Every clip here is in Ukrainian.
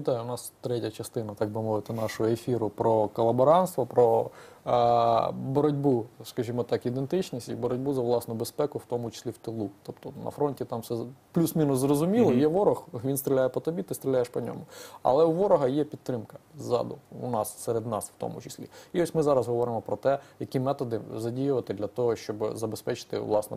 Вітаю, у нас третя частина, так би мовити, нашого ефіру про колаборантство, про е, боротьбу, скажімо так, ідентичність і боротьбу за власну безпеку, в тому числі в тилу. Тобто на фронті там все плюс-мінус зрозуміло. Є ворог, він стріляє по тобі, ти стріляєш по ньому. Але у ворога є підтримка ззаду, у нас серед нас, в тому числі. І ось ми зараз говоримо про те, які методи задіювати для того, щоб забезпечити власну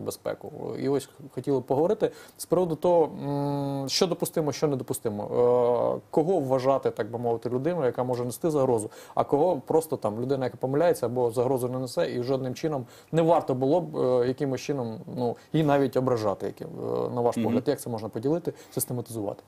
безпеку. І ось хотіли поговорити з приводу того, що допустимо, що недопустимо. Е, Кого вважати, так би мовити, людиною, яка може нести загрозу, а кого просто там людина, яка помиляється або загрозу не несе, і жодним чином не варто було б е, якимось чином ну її навіть ображати. Яким е, на ваш погляд, як це можна поділити, систематизувати?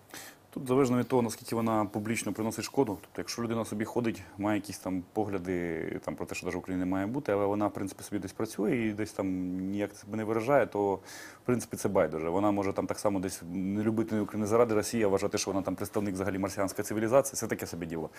Тут залежно від того, наскільки вона публічно приносить шкоду. Тобто, якщо людина собі ходить, має якісь там погляди там, про те, що навіть в Україні не має бути, але вона, в принципі, собі десь працює і десь там ніяк себе не виражає, то в принципі це байдуже. Вона може там так само десь не любити України заради Росії, а вважати, що вона там представник взагалі марсіанської цивілізації. Це таке собі діло.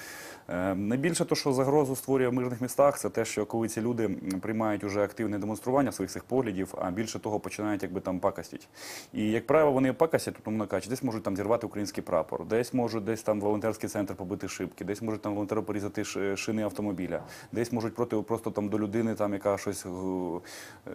Е, найбільше то, що загрозу створює в мирних містах, це те, що коли ці люди приймають уже активне демонстрування своїх цих поглядів, а більше того починають якби там пакостіть. І як правило, вони пакостять, умовно кажучи, десь можуть там зірвати український прапор, десь можуть десь там волонтерський центр побити шибки, десь можуть там волонтери порізати шини автомобіля, десь можуть проти просто там до людини, там яка щось в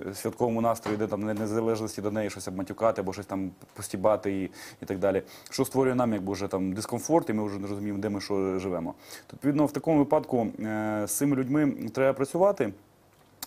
е, святковому настрої, де там незалежності до неї щось обматюкати або щось там постібати і, і так далі. Що створює нам якби вже там дискомфорт, і ми вже не розуміємо, де ми що живемо. Відповідно, в такому випадку е, з цими людьми треба працювати.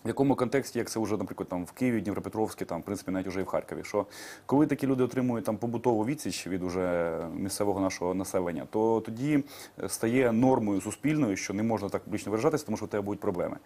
В якому контексті, як це вже, наприклад, там в Києві, Дніпропетровській, там, в принципі, навіть уже і в Харкові, що коли такі люди отримують там побутову відсіч від уже місцевого нашого населення, то тоді стає нормою суспільною, що не можна так публічно виражатися, тому що у тебе будуть проблеми.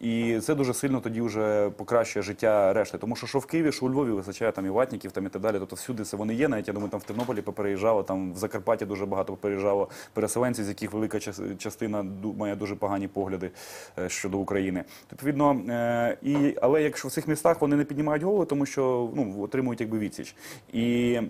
І це дуже сильно тоді вже покращує життя решти. Тому що що в Києві, що у Львові вистачає там і ватників, там і так далі. Тобто всюди це вони є. Навіть я думаю, там в Тернополі попереїжджало, там в Закарпатті дуже багато попереїжджало переселенців, з яких велика час- частина має дуже погані погляди е, щодо України. Відповідно, е, і але якщо в цих містах вони не піднімають голову, тому що ну отримують якби відсіч і.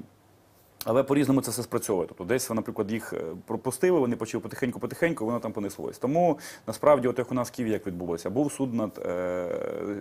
Але по-різному це все спрацьовує. Тобто десь, наприклад, їх е, пропустили, вони почали потихеньку-потихеньку, воно там понеслось. Тому насправді, от як у нас в Києві як відбулося, був суд над е,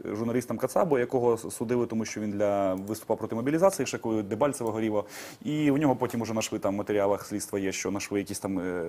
журналістом Кацабо, якого судили, тому що він для виступав проти мобілізації, ще коли Дебальцево горіло. І у нього потім уже нашли там в матеріалах слідства є, що нашли якісь там е,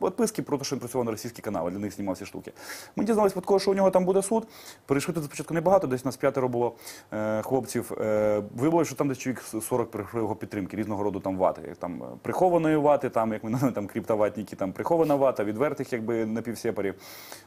підписки про те, що він працював на російські канали, для них знімав ці штуки. Ми дізналися випадково, що у нього там буде суд. Перейшли туди спочатку небагато, десь нас п'ятеро було е, хлопців. Е, виявилося, що там десь чоловік 40 прийшли його підтримки, різного роду там вати. Як там е, прихованої вати, там, як ми називаємо, там криптоватники, там прихована вата, відвертих якби напівсепарів.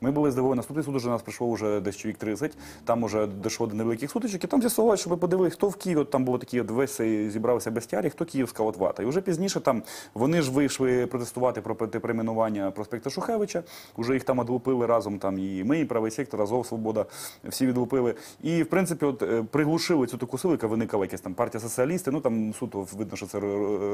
Ми були здивовані. Наступний суд уже нас прийшло вже десь чоловік 30. Там уже дійшло до невеликих сутичок, і там з'ясувалося, що ми подивилися, хто в Києві, от там було такі, от весь зібрався бестіарій, хто київська от вата. І вже пізніше там вони ж вийшли протестувати проти перейменування проспекта Шухевича. Уже їх там одлупили разом. Там і ми, і правий сектор, Азов, Свобода, всі відлупили. І в принципі, от е, приглушили цю таку силу, яка виникала якась там партія соціалісти. Ну там суто видно, що це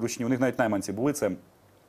ручні. У них навіть найманці були це.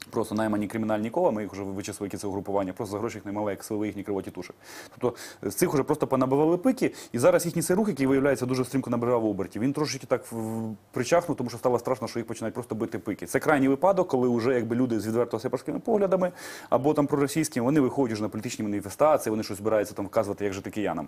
Просто наймані кримінальні кола, ми їх вже вичислили, які це угрупування, просто за гроші їх наймали, як сили їхні кривоті туші. Тобто з цих вже просто понабивали пики, і зараз їхній цей рух, який виявляється дуже стрімко набирав обертів, він трошечки так причахнув, тому що стало страшно, що їх починають просто бити пики. Це крайній випадок, коли вже якби люди з відверто сепарськими поглядами або там проросійськими, вони виходять на політичні маніфестації, вони щось збираються там вказувати, як жити киянам.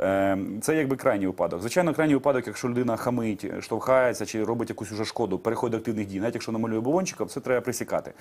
Е, це якби крайній випадок. Звичайно, крайній випадок, якщо людина хамить, штовхається чи робить якусь уже шкоду, переходить до активних дій, навіть якщо намалює балончиком, це треба присікати.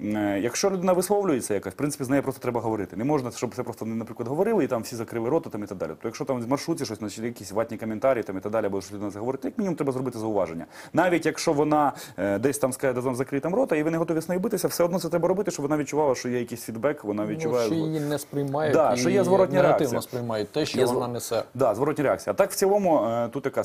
Е, Якщо людина висловлюється якось, в принципі, з нею просто треба говорити. Не можна, щоб це просто, наприклад, говорили і там всі закрили рота там і так далі. То якщо там в маршруті щось, значить, якісь ватні коментарі там і так далі, або що людина заговорить, як мінімум треба зробити зауваження. Навіть якщо вона е, десь там скаже, там закриє там рота, і ви не готові з нею битися, все одно це треба робити, щоб вона відчувала, що є якийсь фідбек, вона відчуває. Ну, що її не сприймають, Да, і що є зворотня реакція. сприймають те, що Є вона несе. Да, зворотня реакція. А так в цілому е, тут така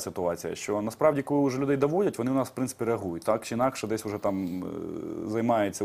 ситуація, що насправді, коли вже людей доводять, вони у нас в принципі реагують. Так чи інакше, десь вже там е,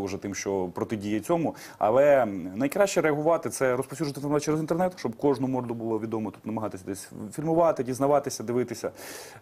вже тим, що протидіє цьому. Але найкраще реагувати це розповсюджувати інформацію через інтернет, щоб кожну морду було відомо. Тут намагатися десь фільмувати, дізнаватися, дивитися.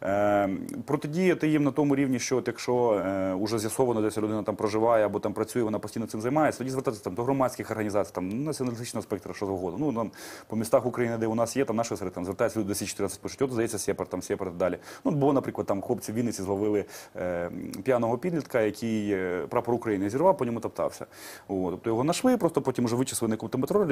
Е, протидіяти їм на тому рівні, що от якщо е, з'ясовано, десь людина там проживає або там працює, вона постійно цим займається, тоді звертатися там до громадських організацій, там ну, націоналістичного спектра, що завгодно. Ну там по містах України, де у нас є, там наші серед там звертаються люди до Сі 14 пишуть, от здається, Сєпар, там Сєпар далі. Ну, було, наприклад, там хлопці в Вінниці зловили е, п'яного підлітка, який е, прапор України зірвав, по ньому ньому топтався. От, тобто його нашли, просто потім вже вичислили на якому контролі,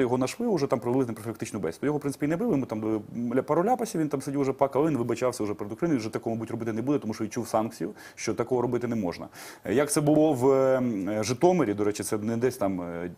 його нашли, вже там провели профілактичну бесіду. Його, в принципі, і не били, йому там дали пару ляпасів, він там сидів вже пакав, він вибачався вже перед Україною, вже такого, мабуть, робити не буде, тому що відчув санкцію, що такого робити не можна. Е, Як це було в е, Житомирі, до речі, це не десь там е,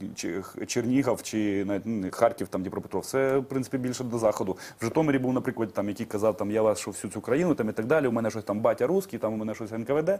Чернігів чи навіть ну, Харків, там Дніпропетров, це в принципі більше до заходу. В Житомирі був, наприклад, там який казав, там я вас що всю цю країну там і так далі. У мене щось там батя русський, там у мене щось НКВД.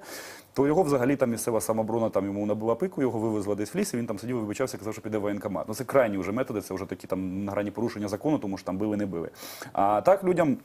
То його взагалі там місцева самоборона там йому набила пику, його вивезла десь в ліс, і він там сидів, вибачався, казав, що піде в воєнкомат. Ну це крайні вже методи, це вже такі там на грані порушення закону, тому що там били, не били. А так людям.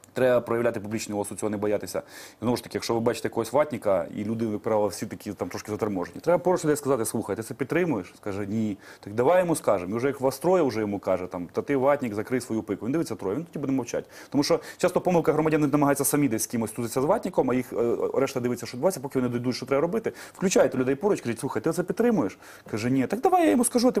Треба проявляти публічний осуд, цього не боятися. І знову ж таки, якщо ви бачите якогось ватніка, і люди, як правило, всі такі там трошки заторможені. Треба поруч людей сказати, слухай, ти це підтримуєш? Скаже, ні. Так давай йому скажемо. І вже як вас троє вже йому каже, там, та ти ватнік, закрий свою пику. Він дивиться троє, він тоді буде мовчати. Тому що часто помилка громадян намагаються самі десь з кимось тузитися з ватніком, а їх е, решта дивиться, що відбувається, поки вони дійдуть, що треба робити. Включайте людей поруч, кажіть, слухай, ти це підтримуєш? Каже, ні, так давай я йому скажу, ти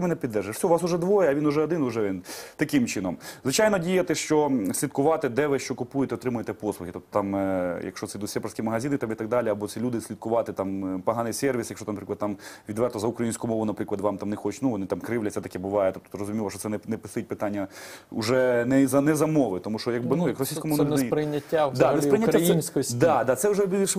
мене піддержиш. Все, вас уже двоє, а він уже один, уже він таким чином. Звичайно, діяти, що слідкувати, де ви що купуєте, отримуєте послуги. Тобто там, е, якщо це йдуть сепарські магазини там і так далі, або ці люди слідкувати там е, поганий сервіс, якщо там, наприклад, там відверто за українську мову, наприклад, вам там не хочуть, ну вони там кривляться, таке буває. Тобто розуміло, що це не, не писить питання вже не за не за мови, тому що якби ну як російськомовна це не людині- сприйняття Да, взагалі несприйняття це- Да, да, це вже більше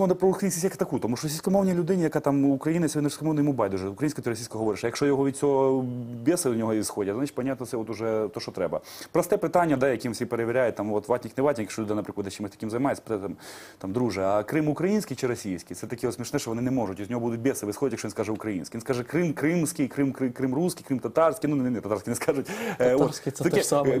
мова про українськість як таку, тому що російськомовній людині, яка там українець, він російськомовний йому байдуже. Українська ти російська говориш. А якщо його від цього біси у нього і сходять, значить, понятно, це от уже то, що треба. Просте питання, да, яким всі перевіряють, там от ватник, не ватник, якщо людина, наприклад, чимось таким займається, питає, там, там, друже, а Крим український чи російський? Це таке смішне, що вони не можуть. З нього будуть біси висходять, якщо він скаже український. Він скаже Крим кримський, Крим, Крим, Крим русський, Крим татарський, ну не, не татарський не скажуть. Е, Татарський це таке, те саме, е,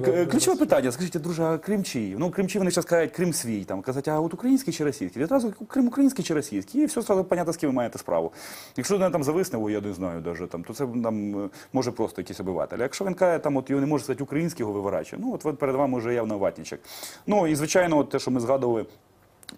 е. Ключове питання, скажіть, друже, а Крим чий? Ну, Крим чий, вони зараз кажуть Крим свій. Там казати, а от український чи російський? Відразу Крим український чи російський? І все одразу понятно, з ким ви маєте справу. Якщо людина там зависне, о, я не знаю даже, там, то це там може просто якийсь обиватель. А якщо він каже, там от його не може сказати український, його виворачує, ну от от перед вами вже явно ватнічок. Ну і звичайно, от те, що ми згадували.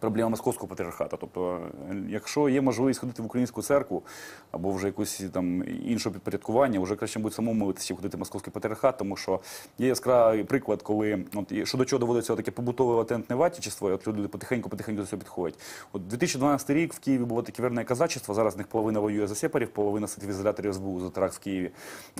Проблема московського патріархату. Тобто, е, якщо є можливість ходити в українську церкву або вже якусь там інше підпорядкування, вже краще буде самому молитися, ходити в московський патріархат, тому що є яскравий приклад, коли от і що до чого доводиться таке побутове латентне ватічество, і от люди потихеньку потихеньку до цього підходять. От 2012 рік в Києві було таке вірне казачество. Зараз в них половина воює за сепарів, половина сидить в ізоляторі за теракт в Києві.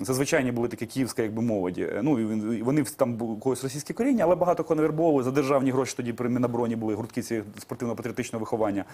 Це звичайні були такі київська, якби молоді. Е, Ну і вони там були когось російське коріння, але багато кого навербовували за державні гроші. Тоді при Мінобороні були гуртки ці спортивно-патріотичного виховання.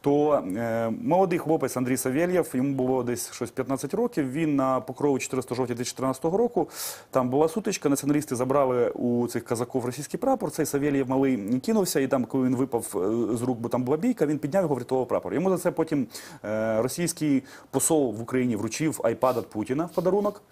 То е, молодий хлопець Андрій Савєлєв, йому було десь щось 15 років. Він на покрову 14 жовтня 2014 року. Там була сутичка. Націоналісти забрали у цих казаків російський прапор. Цей Савєлєв малий кинувся, і там, коли він випав е, з рук, бо там була бійка, він підняв його, врятував прапор. Йому за це потім е, російський посол в Україні вручив айпад Путіна в подарунок.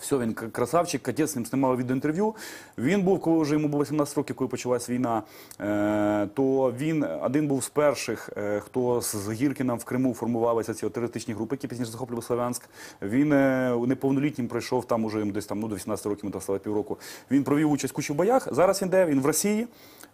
Все, він красавчик, катець, з ним знімали відеоінтерв'ю. Він був, коли вже йому було 18 років, коли почалась війна, е, то він один був з перших, е, хто з Гіркіном в Криму формувалися ці терористичні групи, які пізніше захоплювали Слов'янськ. Він е, неповнолітнім пройшов там уже десь там ну, до 18 років, стало півроку. Він провів участь в кучі боях. Зараз він де? Він в Росії.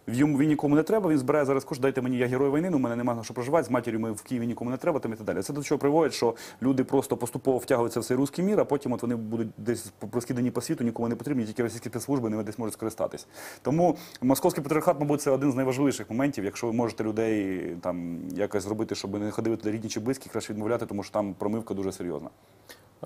Йому він нікому не треба. Він збирає зараз кошти, дайте мені, я герой війни, ну, у мене немає на що проживати. З матір'ю ми в Києві нікому не треба, там і так далі. Це до чого приводить, що люди просто поступово втягуються в цей руський мір, а потім от вони будуть десь розкидані по світу, нікому не потрібні, тільки російські спецслужби ними десь можуть скористатись. Тому московський патріархат, мабуть, це один з найважливіших моментів. Якщо ви можете людей там якось зробити, щоб не ходили рідні чи близькі, краще відмовляти, тому що там промивка дуже серйозна.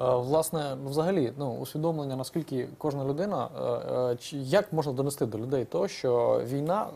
Е, Власне, взагалі, ну, усвідомлення, наскільки кожна людина, е, е, як можна донести до людей то, що війна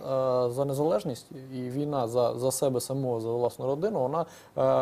за незалежність і війна за, за себе самого, за власну родину, вона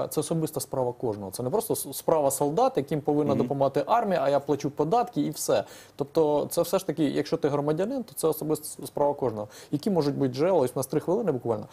це особиста справа кожного. Це не просто справа солдат, яким повинна допомагати армія, а я плачу податки і все. Тобто, це все ж таки, якщо ти громадянин, то це особиста справа кожного. Які можуть бути джерела, ось у нас три хвилини буквально.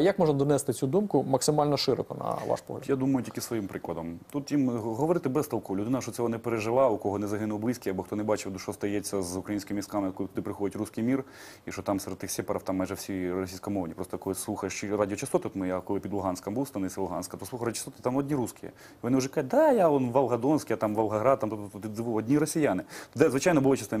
Як можна донести цю думку максимально широко, на ваш погляд? Я думаю, тільки своїм прикладом. Тут їм говорити без толку. Людина, що цього не пережила, у кого не загинув близький, або хто не бачив, що стається з українськими військами, коли туди приходить русський мір, і що там серед тих сепарів там майже всі російськомовні. Просто коли слухаєш радіочастоти, от ми, я коли під Луганськом був, станиця Луганська, то слухаю радіочастоти, там одні русські. Вони вже кажуть, да, я он Волгодонськ, я там Волгоград, там одні росіяни. Де, звичайно, було частина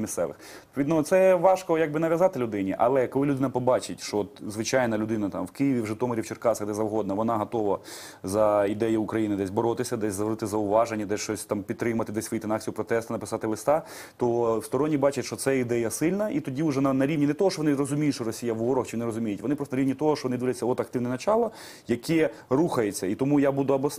місцевих. Відповідно, це важко якби нав'язати людині, але коли людина побачить, що звичайна людина там в Києві, в Житомирі, в Черкасах, де завгодно, вона готова за ідею України десь боротися, десь завжди зауваження, десь щось там підтримати, десь вийти на акцію протесту, написати листа, то сторонні бачать, що це ідея сильна, і тоді вже на, на рівні не того, що вони розуміють, що Росія ворог чи не розуміють. Вони просто на рівні того, що вони дивляться от активне начало, яке рухається, і тому я буду або з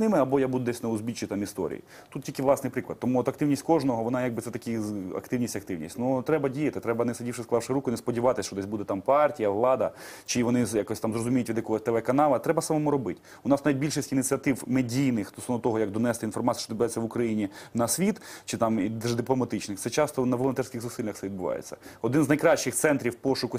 ними, або я буду десь на узбіччі там історії. Тут тільки власний приклад. Тому от активність кожного, вона якби це такі активність, активність. Ну треба діяти, треба не сидівши, склавши руку, не сподіватися, що десь буде там партія, влада, чи вони якось там зрозуміють від якогось телеканала. Треба самому робити. У нас навіть більшість ініціатив медійних стосовно того, як донести інформацію, що відбувається в Україні на світ, чи там і дипломатичних. Це часто на волонтерських зусиллях все відбувається. Один з найкращих центрів пошуку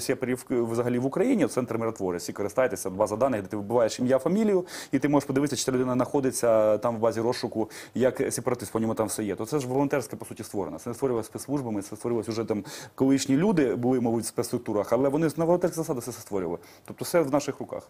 сеперів в- взагалі в Україні центр миротворець. Всі користайтеся, база даних, де ти вбиваєш ім'я, фамілію, і ти можеш подивитися, чи людина знаходиться там в базі розшуку, як сепаратист, по ньому там все є. То це ж волонтерське по суті створено. Це не створювалося спецслужбами, це створювалося вже там колишні люди були, мабуть, в спецструктурах, але вони на волонтерських засадах все створювали. Тобто все в наших руках.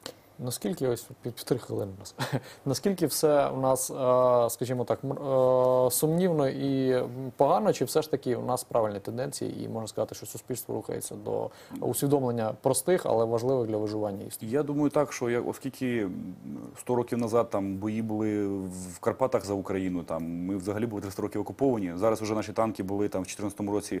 Наскільки ось півтори хвилини у нас, наскільки все у нас, е, скажімо так, е, сумнівно і погано, чи все ж таки у нас правильні тенденції, і можна сказати, що суспільство рухається до усвідомлення простих, але важливих для виживання істин? Я думаю так, що як, оскільки м, 100 років назад там бої були в Карпатах за Україну, там ми взагалі були 300 років окуповані. Зараз вже наші танки були там в 2014 році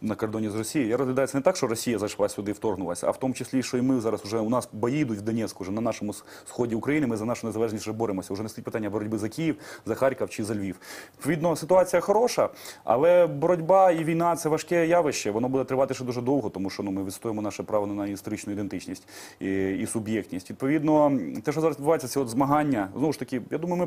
на кордоні з Росією. Я розглядаю це не так, що Росія зайшла сюди, вторгнулася, а в тому числі, що і ми зараз вже у нас бої йдуть в Донецьку, вже на нашому сході України. Ми за нашу незалежність вже боремося. Вже не стоїть питання боротьби за Київ, за Харків чи за Львів. Відповідно, ситуація хороша, але боротьба і війна це важке явище. Воно буде тривати ще дуже довго, тому що ну ми відстоїмо наше право на історичну ідентичність і, і суб'єктність. Відповідно, те, що зараз відбувається, ці от змагання, знову ж таки, я думаю, ми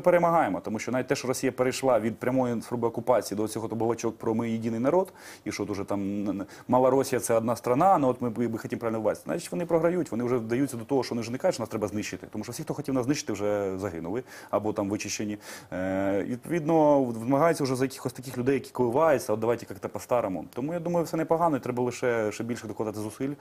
перемагаємо, тому що навіть те, що Росія перейшла від прямої спроби окупації до цього балачок про ми єдиний народ, і що дуже там мала Росія це одна страна, ну от ми, ми хотімо правильно ввести. Значить, вони програють, вони вже вдаються до того, що вони вже не кажуть, що нас треба знищити, тому що всі, хто хотів нас знищити, вже загинули або там вичищені. Е, відповідно, вимагається вже за якихось таких людей, які коливаються, от давайте як-то по-старому. Тому я думаю, все непогано, і треба лише ще більше докладати зусиль.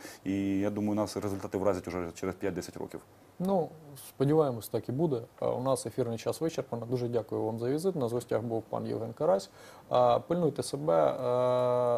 І я думаю, нас результати вразять уже через 5-10 років. Ну, сподіваємось, так і буде. Е, У нас ефірний час вичерпано. Дуже дякую вам за візит. На гостях був пан Євген Карась. Е, Пильнуйте себе,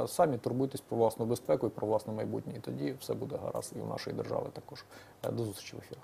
е, самі турбуйтесь про власну безпеку і про власне майбутнє. І тоді все буде гаразд і у нашої держави також. До зустрічі в ефірах.